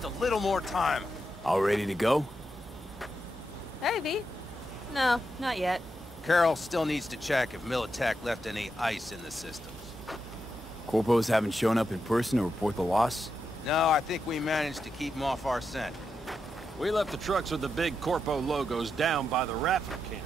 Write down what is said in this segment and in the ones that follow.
just a little more time. All ready to go? Hey, V. No, not yet. Carol still needs to check if Militech left any ice in the systems. Corpos haven't shown up in person to report the loss? No, I think we managed to keep them off our scent. We left the trucks with the big Corpo logos down by the Raffen camp.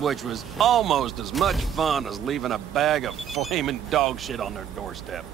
Which was almost as much fun as leaving a bag of flaming dog shit on their doorstep.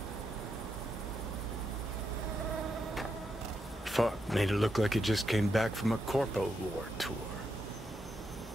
Made it look like it just came back from a Corpo War tour.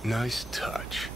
Nice touch.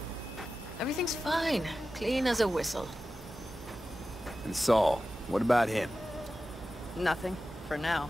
Everything's fine. Clean as a whistle. And Saul, what about him? Nothing. For now.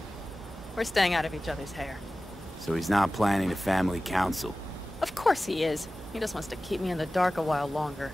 We're staying out of each other's hair. So he's not planning a family council? Of course he is. He just wants to keep me in the dark a while longer.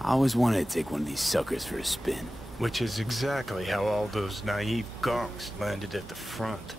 I always wanted to take one of these suckers for a spin. Which is exactly how all those naive gonks landed at the front.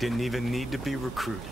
Didn't even need to be recruited.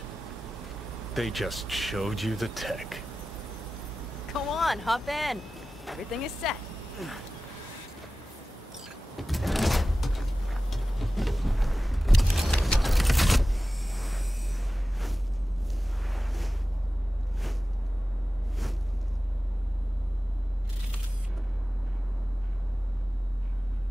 They just showed you the tech. Come on, hop in. Everything is set.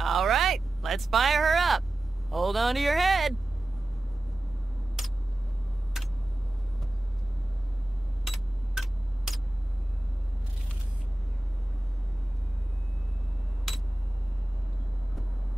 All right, let's fire her up. Hold on to your head.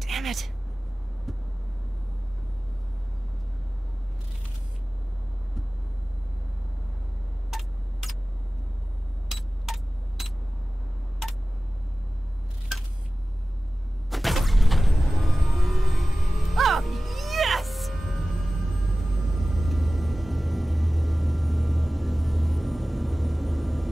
Damn it. Oh, yes!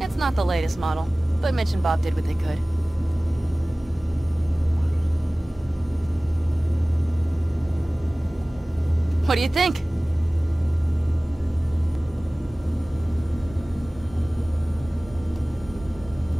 It's not the latest model, but Mitch and Bob did what they could. What do you think?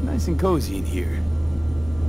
Nice and cozy in here.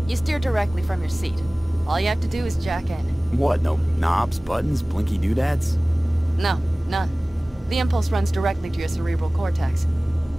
You steer directly from your seat. All you have to do is jack in. What, no knobs, buttons, blinky doodads? No, none. The impulse runs directly to your cerebral cortex.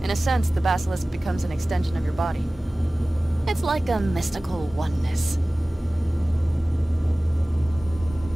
In a sense, the basilisk becomes an extension of your body. It's like a mystical oneness.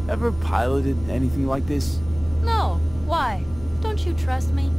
Ever piloted anything like this? No, why? Don't you trust me?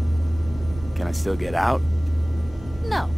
Can I still get out? No.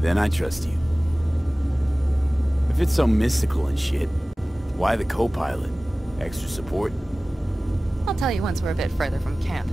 Then I trust you. If it's so mystical and shit, why the co-pilot? Extra support? I'll tell you once we're a bit further from camp.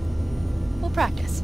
We'll practice.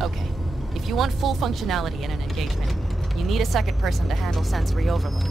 Okay, if you want full functionality in an engagement, you need a second person to handle sensory overload.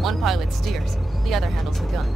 One pilot steers, the other handles the gun.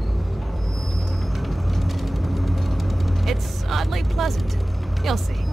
It's oddly pleasant. You'll see.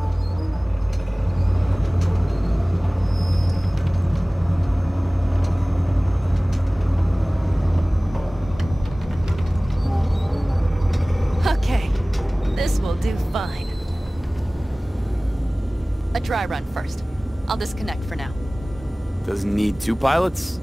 Dry run first. I'll disconnect for now. Doesn't need two pilots?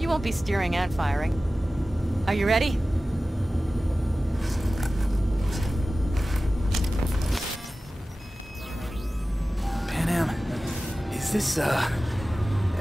You won't be steering and firing. Are you ready? Panam, is this, uh,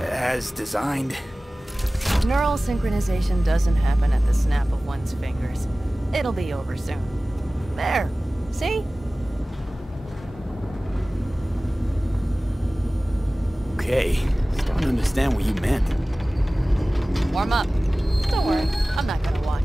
as designed? Neural synchronization doesn't happen at the snap of one's fingers. It'll be over soon. There. See? Okay, starting to understand what you meant. Warm up. Don't worry, I'm not gonna watch.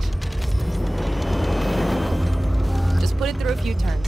Just put it through a few turns.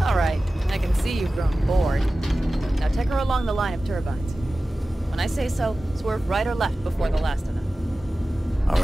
Alright, I can see you've grown bored. Now take her along the line of turbines. When I say so, swerve right or left before the last of them. All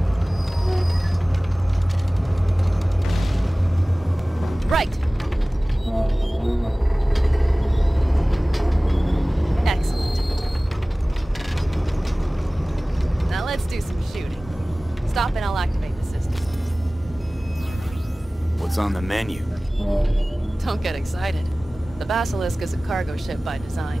Basilisk is a cargo ship by design.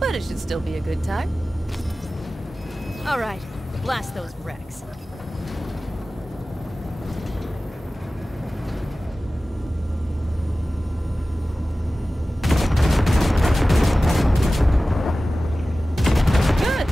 But it should still be a good time. Alright, blast those wrecks. Good!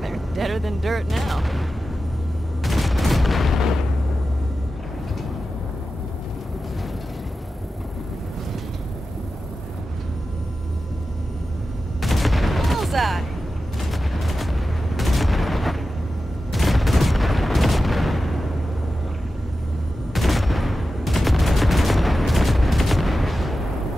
They're deader than dirt now. Bullseye!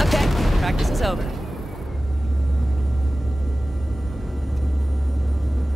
Okay, practice is over.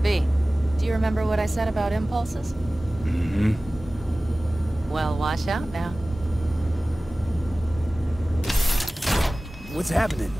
V, do you remember what I said about impulses? Mm-hmm. Well, watch out now. What's happening?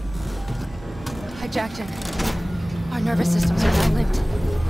Hijacked in. Our nervous systems are now linked.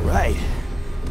Right.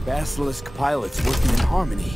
Basilisk pilots working in harmony.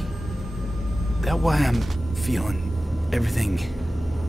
That why I'm feeling everything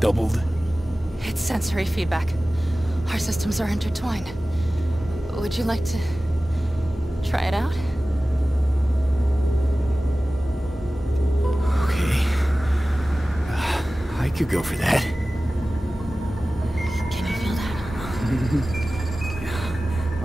doubled? It's sensory feedback. Our systems are intertwined. Would you like to try it out? Could go for that. Can you feel that?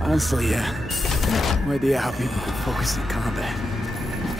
Honestly, yeah. no idea how people can focus in combat.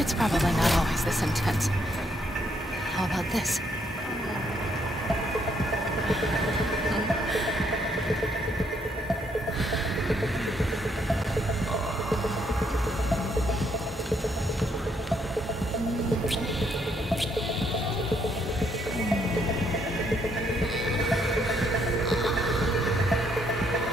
It's probably not always this intense. How about this?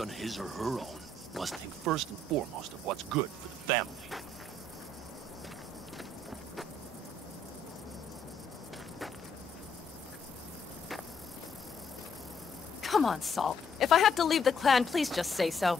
On his or her own, must think first and foremost of what's good for the family. Come on, Saul. If I have to leave the clan, please just say so.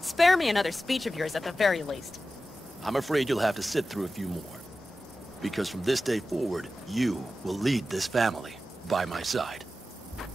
Spare me another speech of yours at the very least. I'm afraid you'll have to sit through a few more. Because from this day forward, you will lead this family by my side.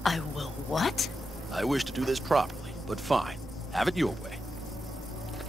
I will what? I wish to do this properly, but fine. Have it your way.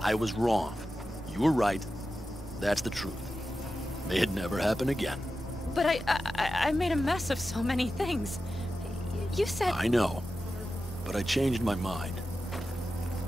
I was wrong. You were right. That's the truth. May it never happen again. But I, I, I made a mess of so many things. You said... I know. But I changed my mind.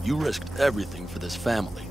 You risked everything for this family.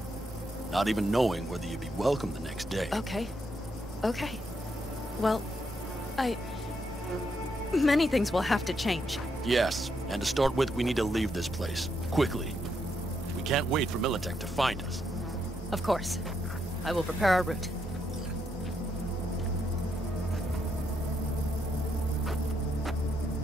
Not even knowing whether you'd be welcome the next day. Okay. Okay. Well, I... Many things will have to change. Yes, and to start with, we need to leave this place. Quickly. We can't wait for Militech to find us. Of course. I will prepare our route.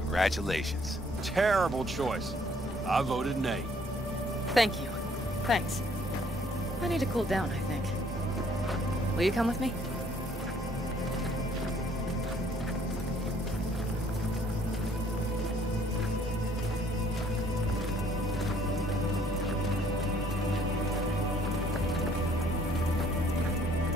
Congratulations. Terrible choice. I voted nay. Thank you. Thanks. I need to cool down, I think. Will you come with me?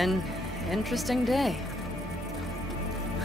An interesting day.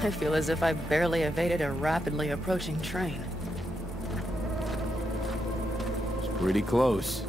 I feel as if I barely evaded a rapidly approaching train. It's pretty close.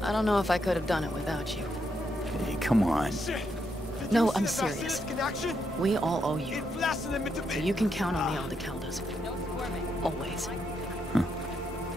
I don't know if I could have done it without you. Hey, come on. No, I'm serious. We all owe you. So you can count on the Aldecaldos. Always.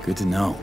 Good to know.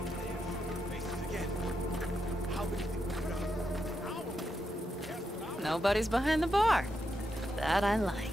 Nobody's behind the bar. That I like.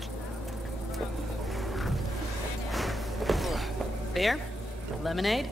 Beer? Lemonade?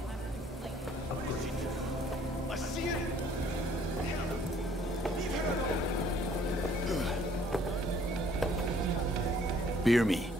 Beer me.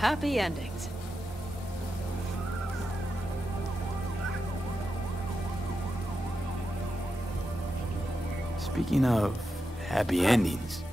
Happy endings. Speaking of happy endings.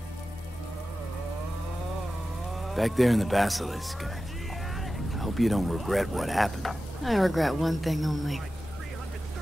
Back there in the Basilisk, I hope you don't regret what happened. I regret one thing only.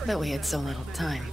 That we had so little time.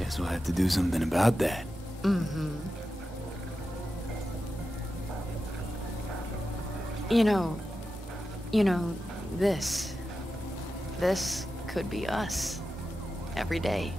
Guess we'll have to do something about that. Mm-hmm. You know... You know, this... This could be us. Every day.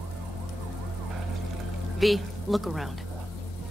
V, look around.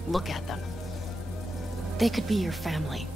Look at them. They could be your family.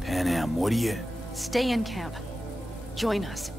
Panam, what do you... Stay in camp. Join us.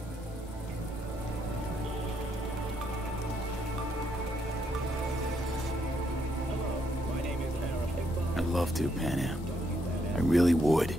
I'd love to, Panam. I really would.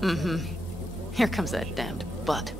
Mm-hmm. Here comes that damned butt.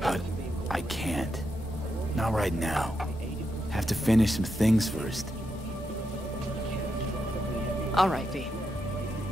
But I can't. Not right now. Have to finish some things first. All right, V.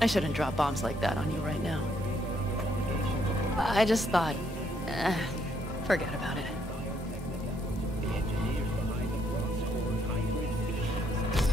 I shouldn't drop bombs like that on you right now. I just thought... Eh, forget about it.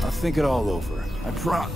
I'll think it all over. I pro...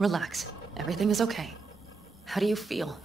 relax. Everything is okay. How do you feel?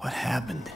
What happened?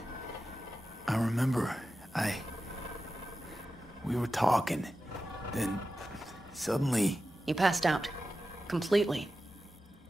I remember, I... We were talking. Then, suddenly... You passed out. Completely.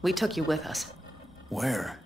We took you with us. Where?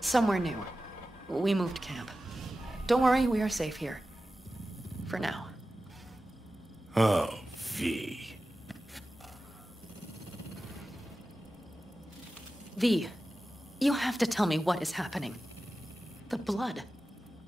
Somewhere new. We moved camp. Don't worry, we are safe here. For now. Oh, V. V, you have to tell me what is happening. The blood.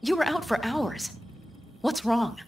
You were out for hours. What's wrong?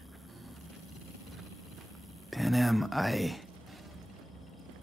Panam, I...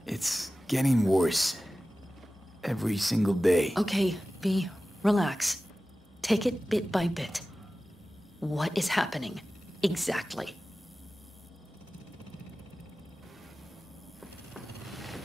It's getting worse. Every single day. Okay, V, relax. Take it bit by bit. What is happening? Exactly.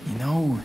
You know,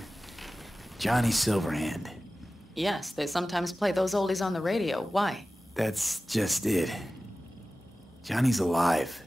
Johnny Silverhand. Yes, they sometimes play those oldies on the radio. Why? That's just it. Johnny's alive.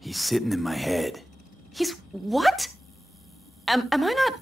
He's sitting in my head. He's what? Am, am I not...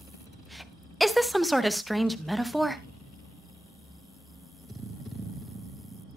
Is this some sort of strange metaphor?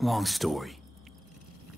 Long story.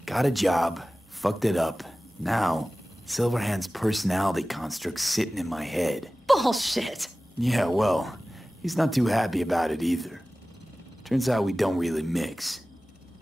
Got a job, fucked it up. Now, Silverhand's personality construct's sitting in my head. Bullshit! Yeah, well, he's not too happy about it either. Turns out we don't really mix.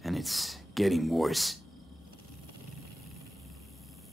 And it's getting worse.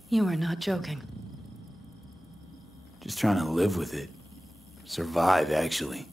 You are not joking. Just trying to live with it. Survive, actually.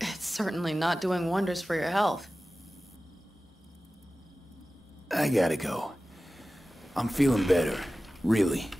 It's certainly not doing wonders for your health. I gotta go. I'm feeling better. Really.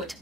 Wait.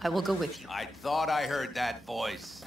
I will go with you. I thought I heard that voice.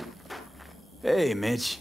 Hey, Mitch.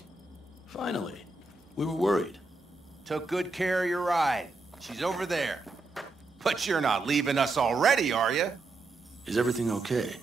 Finally. We were worried. Took good care of your ride. She's over there. But you're not leaving us already, are you? Is everything okay?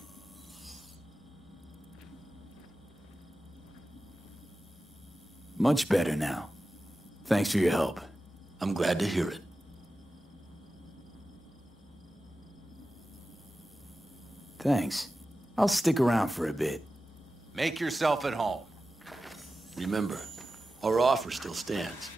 Much better now. Thanks for your help. I'm glad to hear it. Thanks. I'll stick around for a bit. Make yourself at home. Remember, our offer still stands.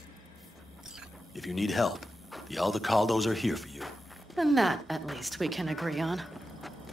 If you need help, the Aldecaldos are here for you. And that, at least, we can agree on.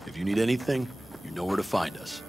If you need anything, you know where to find us.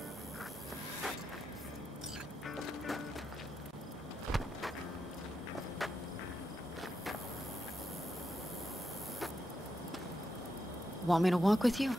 Want me to walk with you?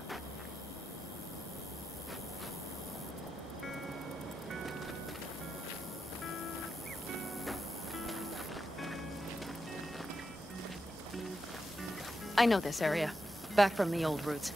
I know this area. Back from the old routes.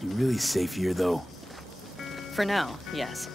You're really safe here, though? For now, yes.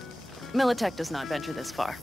Militech does not venture this far.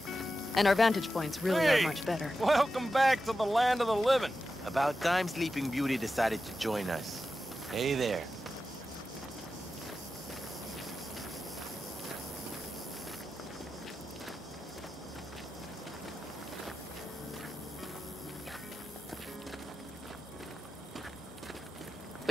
And our vantage points really Hey! are much better. Welcome back to the land of the living. About time Sleeping Beauty decided to join us. Hey there.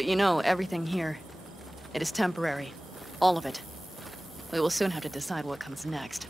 But you know, everything here, it is temporary. All of it. We will soon have to decide what comes next.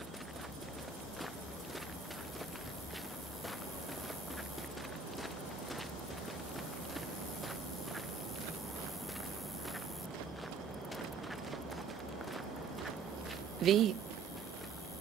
V,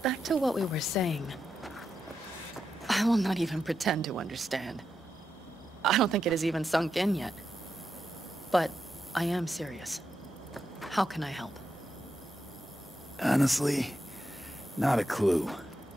back to what we were saying. I will not even pretend to understand. I don't think it has even sunk in yet. But I am serious. How can I help? Honestly, not a clue.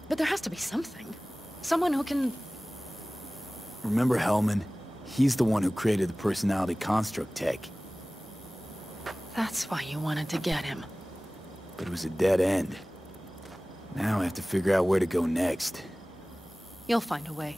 But there has to be something. Someone who can... Remember Hellman? He's the one who created the personality construct tech. That's why you wanted to get him. But it was a dead end. Now I have to figure out where to go next. You'll find a way.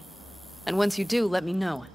And once you do, let me know.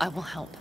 I will help.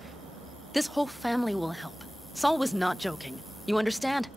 This whole family will help. Saul was not joking. You understand?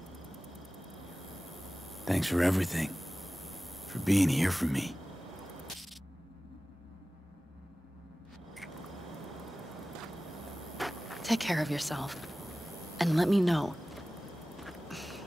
Thanks for everything. For being here for me. Take care of yourself. And let me know.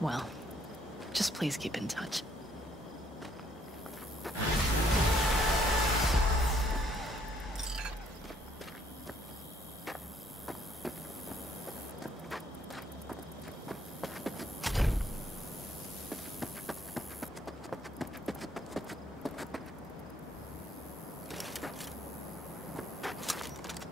Well, just please keep in touch.